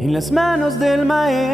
en las manos del Maestro.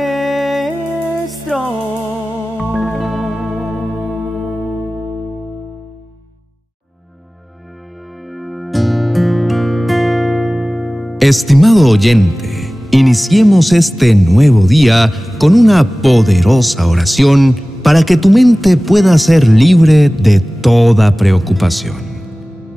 Estimado oyente, iniciemos este nuevo día con una poderosa oración para que tu mente pueda ser libre de toda preocupación.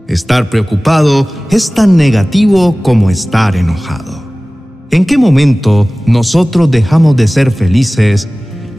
Estar preocupado es tan negativo como estar enojado. ¿En qué momento nosotros dejamos de ser felices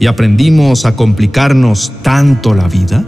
y aprendimos a complicarnos tanto la vida?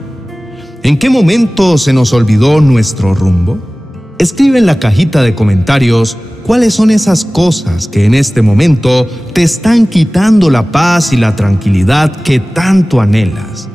¿En qué momento se nos olvidó nuestro rumbo? Escribe en la cajita de comentarios cuáles son esas cosas que en este momento te están quitando la paz y la tranquilidad que tanto anhelas.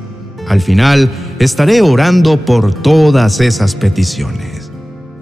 Al final, estaré orando por todas esas peticiones.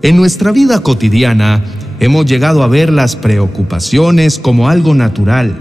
En nuestra vida cotidiana, hemos llegado a ver las preocupaciones como algo natural,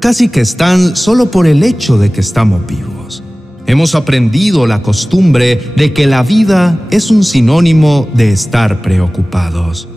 casi que están solo por el hecho de que estamos vivos. Hemos aprendido la costumbre de que la vida es un sinónimo de estar preocupados.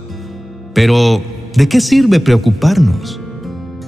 Pero, ¿de qué sirve preocuparnos?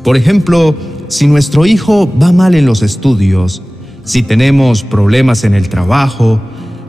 Por ejemplo, si nuestro hijo va mal en los estudios, si tenemos problemas en el trabajo,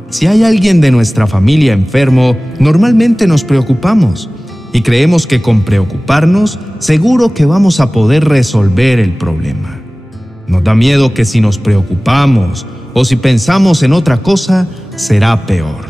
si hay alguien de nuestra familia enfermo, normalmente nos preocupamos y creemos que con preocuparnos seguro que vamos a poder resolver el problema. Nos da miedo que si nos preocupamos o si pensamos en otra cosa, será peor.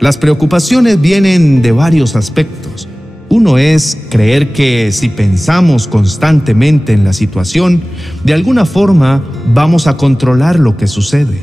Las preocupaciones vienen de varios aspectos. Uno es creer que si pensamos constantemente en la situación, de alguna forma vamos a controlar lo que sucede.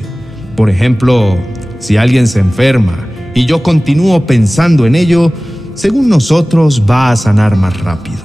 Por ejemplo, si alguien se enferma y yo continúo pensando en ello, según nosotros va a sanar más rápido.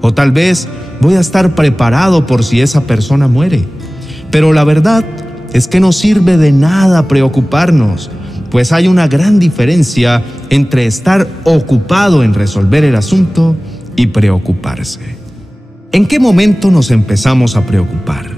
O tal vez voy a estar preparado por si esa persona muere. Pero la verdad es que no sirve de nada preocuparnos, pues hay una gran diferencia entre estar ocupado en resolver el asunto y preocuparse. ¿En qué momento nos empezamos a preocupar?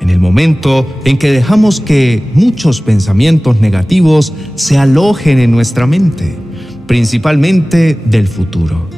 En el momento en que dejamos que muchos pensamientos negativos se alojen en nuestra mente, principalmente del futuro.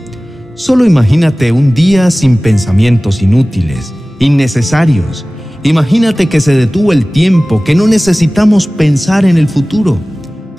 Solo imagínate un día sin pensamientos inútiles, innecesarios. Imagínate que se detuvo el tiempo, que no necesitamos pensar en el futuro.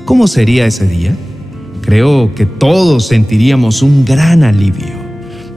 ¿Cómo sería ese día? Creo que todos sentiríamos un gran alivio.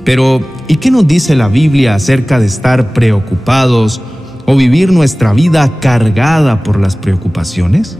Pero, ¿y qué nos dice la Biblia acerca de estar preocupados o vivir nuestra vida cargada por las preocupaciones?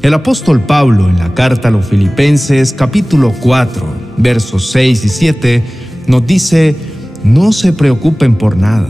El apóstol Pablo en la carta a los Filipenses capítulo 4, versos 6 y 7 nos dice, no se preocupen por nada,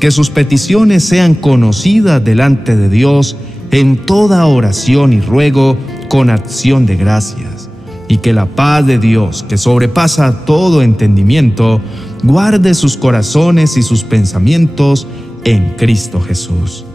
que sus peticiones sean conocidas delante de Dios en toda oración y ruego con acción de gracias, y que la paz de Dios, que sobrepasa todo entendimiento, guarde sus corazones y sus pensamientos en Cristo Jesús.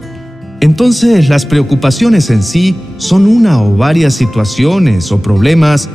Entonces las preocupaciones en sí son una o varias situaciones o problemas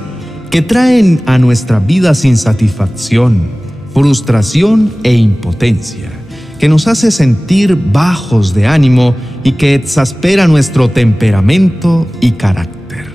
que traen a nuestra vida sin satisfacción, frustración e impotencia, que nos hace sentir bajos de ánimo y que exaspera nuestro temperamento y carácter.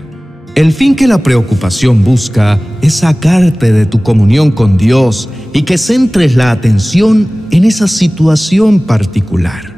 El fin que la preocupación busca es sacarte de tu comunión con Dios y que centres la atención en esa situación particular.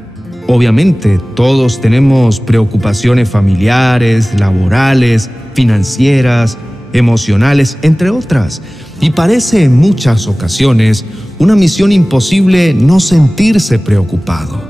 Obviamente todos tenemos preocupaciones familiares, laborales, financieras, emocionales, entre otras, y parece en muchas ocasiones una misión imposible no sentirse preocupado.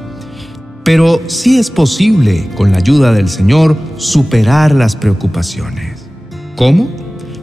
Pero sí es posible, con la ayuda del Señor, superar las preocupaciones. ¿Cómo?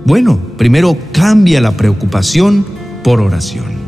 Bueno, primero cambia la preocupación por oración.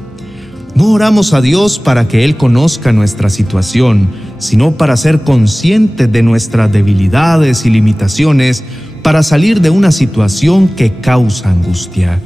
No oramos a Dios para que Él conozca nuestra situación, sino para ser conscientes de nuestras debilidades y limitaciones para salir de una situación que causa angustia.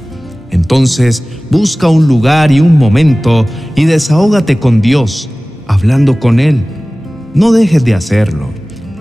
Entonces, busca un lugar y un momento y desahógate con Dios, hablando con Él. No dejes de hacerlo.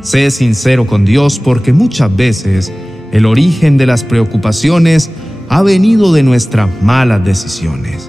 Sé sincero con Dios porque muchas veces el origen de las preocupaciones ha venido de nuestras malas decisiones,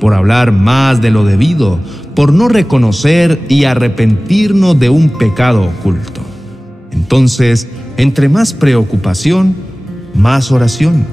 por hablar más de lo debido, por no reconocer y arrepentirnos de un pecado oculto. Entonces, entre más preocupación, más oración.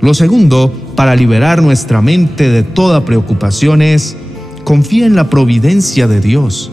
Lo segundo, para liberar nuestra mente de toda preocupación es confía en la providencia de Dios.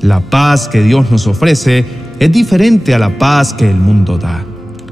La paz que Dios nos ofrece es diferente a la paz que el mundo da.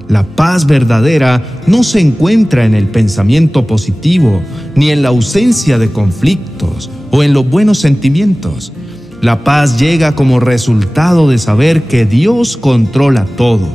La paz verdadera no se encuentra en el pensamiento positivo, ni en la ausencia de conflictos o en los buenos sentimientos. La paz llega como resultado de saber que Dios controla todo,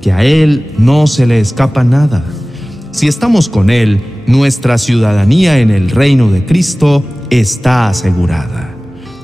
que a Él no se le escapa nada. Si estamos con Él, nuestra ciudadanía en el reino de Cristo está asegurada.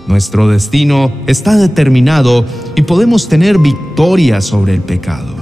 Nuestro destino está determinado y podemos tener victoria sobre el pecado.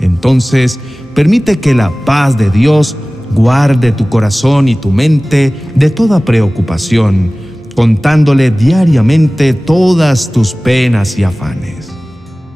Entonces, permite que la paz de Dios guarde tu corazón y tu mente de toda preocupación, contándole diariamente todas tus penas y afanes.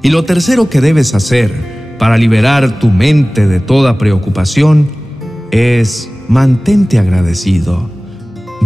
Y lo tercero que debes hacer para liberar tu mente de toda preocupación es mantente agradecido.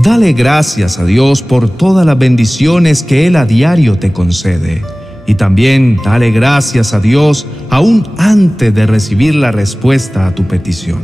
Dale gracias a Dios por todas las bendiciones que Él a diario te concede. Y también dale gracias a Dios aún antes de recibir la respuesta a tu petición.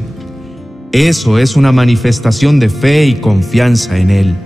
Eso es una manifestación de fe y confianza en Él.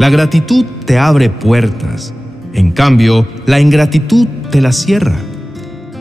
La gratitud te abre puertas. En cambio, la ingratitud te la cierra.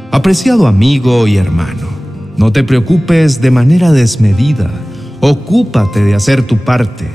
Apreciado amigo y hermano, no te preocupes de manera desmedida. Ocúpate de hacer tu parte,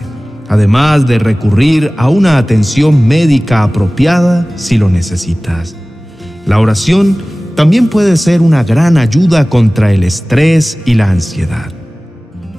además de recurrir a una atención médica apropiada si lo necesitas. La oración también puede ser una gran ayuda contra el estrés y la ansiedad.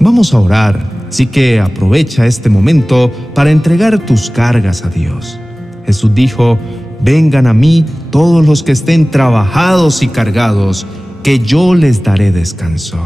Vamos a orar, así que aprovecha este momento para entregar tus cargas a Dios. Jesús dijo, vengan a mí todos los que estén trabajados y cargados, que yo les daré descanso.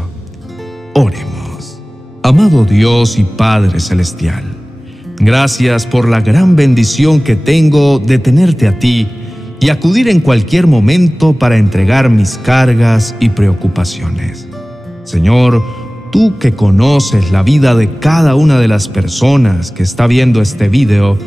Oremos. Amado Dios y Padre Celestial, gracias por la gran bendición que tengo de tenerte a ti y acudir en cualquier momento para entregar mis cargas y preocupaciones. Señor, tú que conoces la vida de cada una de las personas que está viendo este video,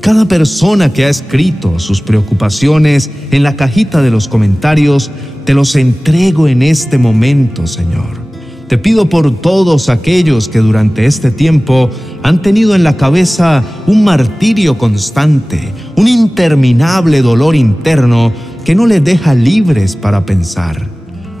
cada persona que ha escrito sus preocupaciones en la cajita de los comentarios, te los entrego en este momento, Señor. Te pido por todos aquellos que durante este tiempo han tenido en la cabeza un martirio constante, un interminable dolor interno que no les deja libres para pensar.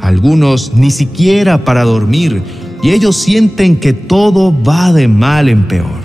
Algunos ni siquiera para dormir y ellos sienten que todo va de mal en peor.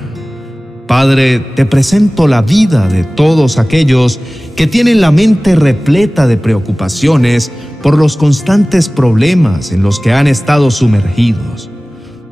Padre, te presento la vida de todos aquellos que tienen la mente repleta de preocupaciones por los constantes problemas en los que han estado sumergidos.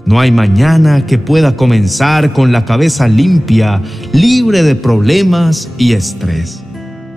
No hay mañana que pueda comenzar con la cabeza limpia, libre de problemas y estrés.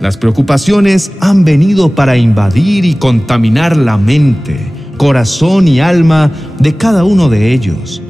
Las preocupaciones han venido para invadir y contaminar la mente, corazón y alma de cada uno de ellos.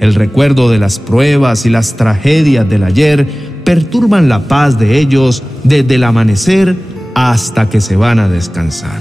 El recuerdo de las pruebas y las tragedias del ayer perturban la paz de ellos desde el amanecer hasta que se van a descansar.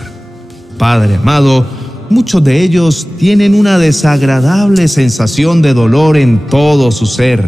Padre amado, muchos de ellos tienen una desagradable sensación de dolor en todo su ser,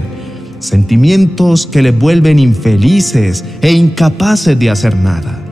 sentimientos que les vuelven infelices e incapaces de hacer nada.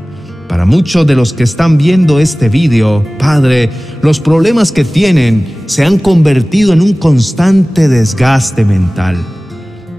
Para muchos de los que están viendo este video, Padre, los problemas que tienen se han convertido en un constante desgaste mental.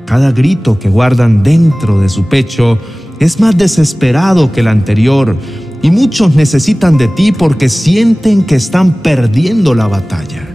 Cada grito que guardan dentro de su pecho es más desesperado que el anterior, y muchos necesitan de ti porque sienten que están perdiendo la batalla.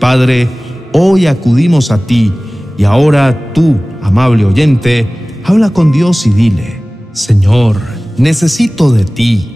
Padre, hoy acudimos a ti y ahora tú, amable oyente, habla con Dios y dile, Señor, necesito de ti.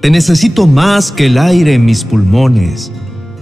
Te necesito más que el aire en mis pulmones,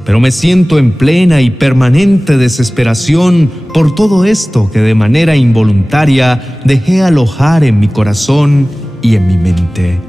pero me siento en plena y permanente desesperación por todo esto que de manera involuntaria dejé alojar en mi corazón y en mi mente.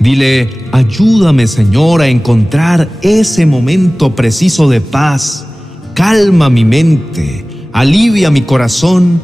Dile, ayúdame Señor a encontrar ese momento preciso de paz. Calma mi mente, alivia mi corazón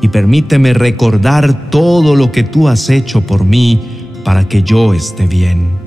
y permíteme recordar todo lo que tú has hecho por mí para que yo esté bien.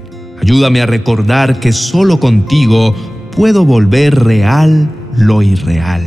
Ayúdame a recordar que solo contigo puedo volver real lo irreal.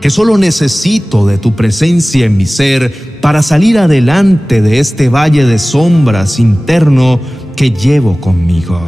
Que solo necesito de tu presencia en mi ser para salir adelante de este valle de sombras interno que llevo conmigo.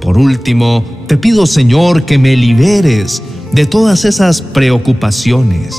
Por último, te pido Señor que me liberes de todas esas preocupaciones.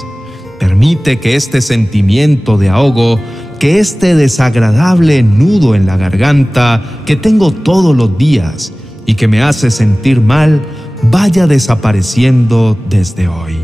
Permite que este sentimiento de ahogo que este desagradable nudo en la garganta que tengo todos los días y que me hace sentir mal vaya desapareciendo desde hoy.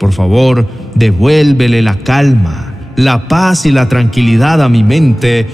Por favor, devuélvele la calma, la paz y la tranquilidad a mi mente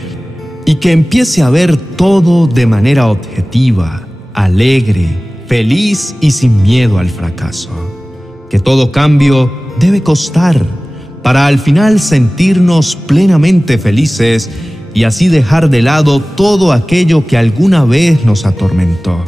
y que empiece a ver todo de manera objetiva, alegre, feliz y sin miedo al fracaso. Que todo cambio debe costar para al final sentirnos plenamente felices y así dejar de lado todo aquello que alguna vez nos atormentó.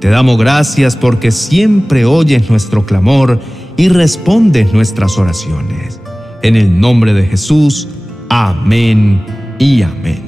Te damos gracias porque siempre oyes nuestro clamor y respondes nuestras oraciones. En el nombre de Jesús, amén y amén.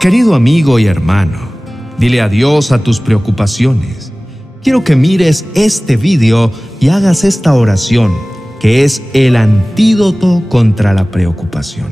Querido amigo y hermano, dile adiós a tus preocupaciones. Quiero que mires este video y hagas esta oración, que es el antídoto contra la preocupación.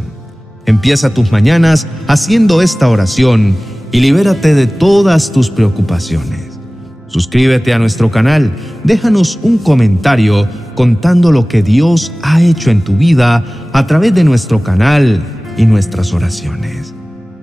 Empieza tus mañanas haciendo esta oración y libérate de todas tus preocupaciones. Suscríbete a nuestro canal, déjanos un comentario contando lo que Dios ha hecho en tu vida a través de nuestro canal y nuestras oraciones.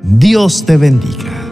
Dios te bendiga.